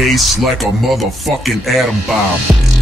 bass like a motherfucking atom bomb.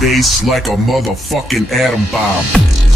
Bass like a motherfucking atom bomb.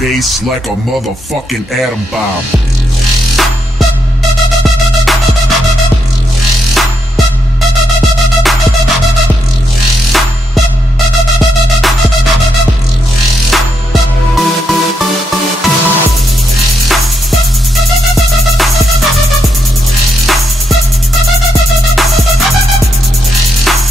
Bass like a motherfucking atom bomb.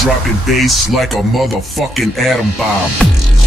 Dropping bass like a motherfucking atom bomb.